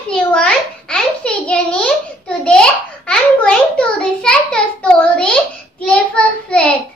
everyone, I'm Srijani. Today I'm going to recite the story Clever Fred.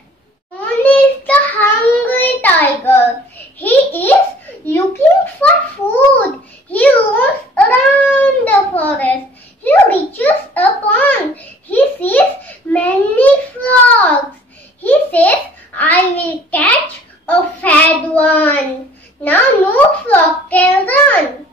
One is the hungry tiger. He is looking for food. He roams around the forest. He reaches a pond. He sees many frogs. He says, I will catch a fat one. Now no frog can run.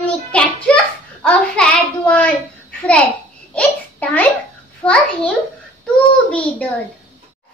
When he catches a fat one, Fred, it's time for him to be dead.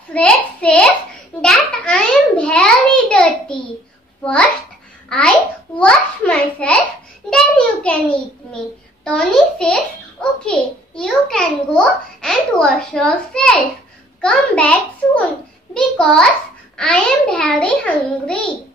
Fred says that I am very dirty. First, I wash myself, then you can eat me. Tony says, okay, you can go and wash yourself. Come back soon because I am very hungry.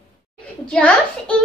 Jumps into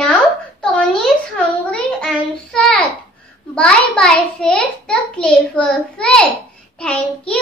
Now Tony is hungry and sad. Bye bye says the clever fish. Thank you.